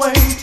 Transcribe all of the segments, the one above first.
away.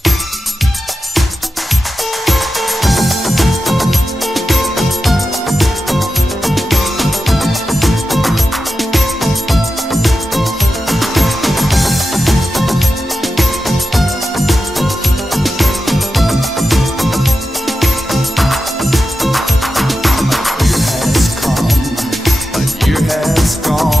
Impossible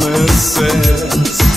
promises.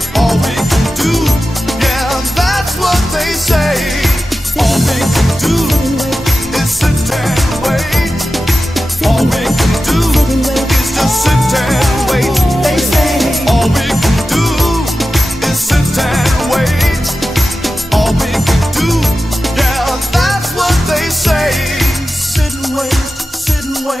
and wait, sit and wait,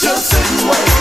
just sit and wait.